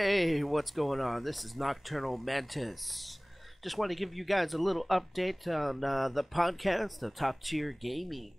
Hey, what's going on? This is Nocturnal Mantis. Just want to give you guys a little update on uh, the podcast, the Top Tier Gaming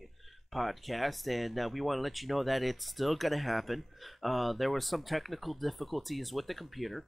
podcast, and uh, we want to let you know that it's still going to happen. Uh, there was some technical difficulties with the computer.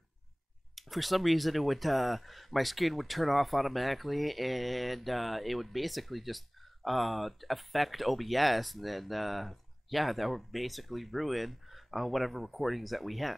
For some reason, it would uh, my screen would turn off automatically, and uh, it would basically just uh, affect OBS, and then yeah, that would basically ruin whatever recordings that we had.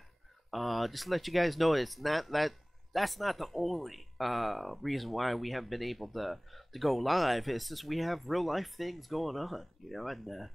Uh, just to let you guys know, it's not that that's not the only uh, reason why we haven't been able to to go live. It's just we have real life things going on, you know, and uh,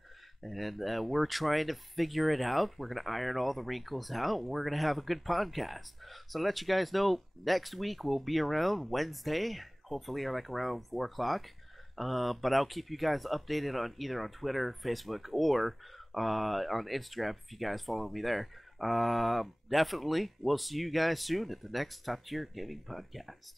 and uh, we're trying to figure it out. We're gonna iron all the wrinkles out. we're gonna have a good podcast. So let you guys know, next week we'll be around Wednesday, hopefully, like around four o'clock. Uh, but I'll keep you guys updated on either on Twitter, Facebook, or uh, on Instagram if you guys follow me there. Um, definitely, we'll see you guys soon at the next Top Tier Gaming Podcast.